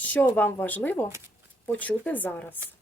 що вам важливо почути зараз?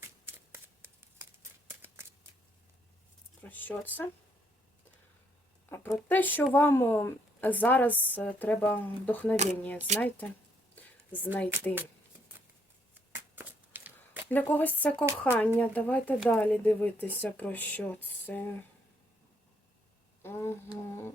Про що це? А про те, що вам зараз е, треба вдохновення, знаєте, знайти. Для когось це кохання. Давайте далі дивитися, про що це. Угу.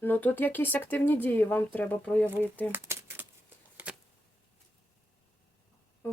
Ну, тут якісь активні дії вам треба проявити.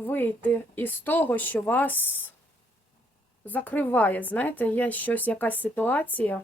Вийти із того, що вас закриває. Знаєте, є щось, якась ситуація,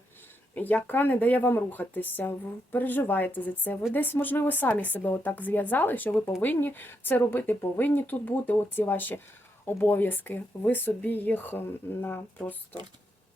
яка не дає вам рухатися. Ви переживаєте за це. Ви десь, можливо, самі себе отак зв'язали, що ви повинні це робити, повинні тут бути, оці ваші обов'язки. Ви собі їх на просто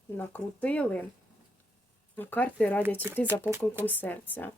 накрутили. Карти радять іти за покликом серця.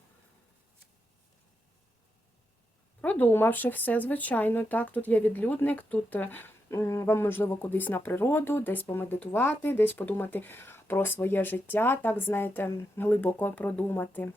Продумавши все, звичайно, так, тут є відлюдник, тут е, вам можливо кудись на природу, десь помедитувати, десь подумати про своє життя, так, знаєте, глибоко продумати.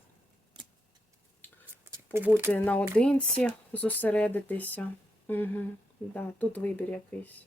Побути наодинці, зосередитися. Угу. Да, тут вибір якийсь.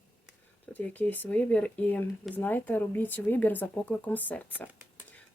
Тут якийсь вибір, і, знаєте, робіть вибір за покликом серця.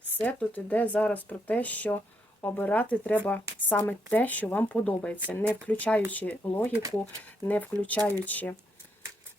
Все тут іде зараз про те, що обирати треба саме те, що вам подобається, не включаючи логіку, не включаючи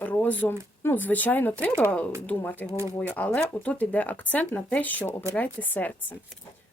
розум. Ну, звичайно, треба думати головою, але отут іде акцент на те, що обирайте серцем,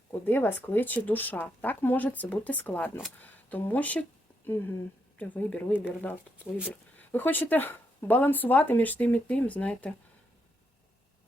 куди вас кличе душа. Так може це бути складно. Тому що угу, вибір, вибір, да, тут вибір. Ви хочете балансувати між тим і тим, знаєте.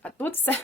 А тут все.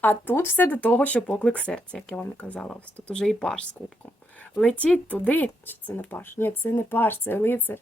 А тут все до того, що поклик серця, як я вам казала. Ось тут уже і паш з кубком. Летіть туди, чи це не паш? Ні, це не паш, це лицар.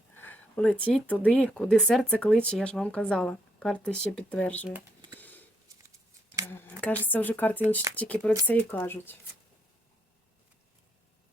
Летіть туди, куди серце кличе, я ж вам казала. Карти ще підтверджує. Кажеться, вже карти тільки про це і кажуть.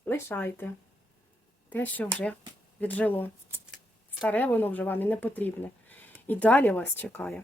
Лишайте те, що вже віджило. Старе воно вже вам і не потрібне. І далі вас чекає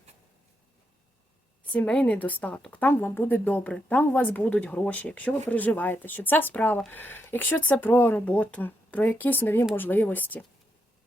сімейний достаток, там вам буде добре, там у вас будуть гроші, якщо ви переживаєте, що ця справа, якщо це про роботу, про якісь нові можливості,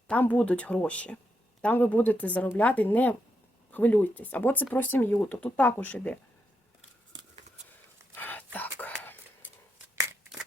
там будуть гроші. Там ви будете заробляти, не хвилюйтесь. Або це про сім'ю, то тут також іде. Так.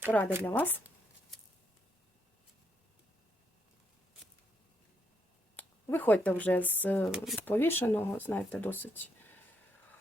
Порада для вас. Виходьте вже з повішеного, знаєте, досить.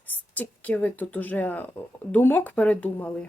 Стільки ви тут уже думок передумали,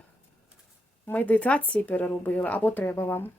медитації переробили, або треба вам.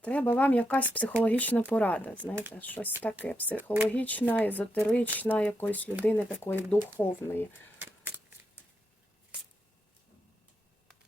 Треба вам якась психологічна порада, знаєте, щось таке психологічна, езотерична, якоїсь людини такої духовної.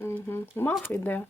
Угу. Мах іде.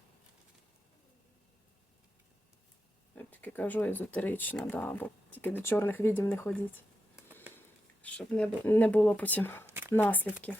Я тільки кажу езотерична, да, бо тільки до чорних відів не ходіть щоб не, було потім наслідків.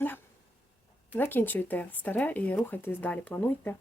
Да. Закінчуйте старе і рухайтесь далі. Плануйте.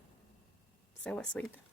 Все у вас вийде.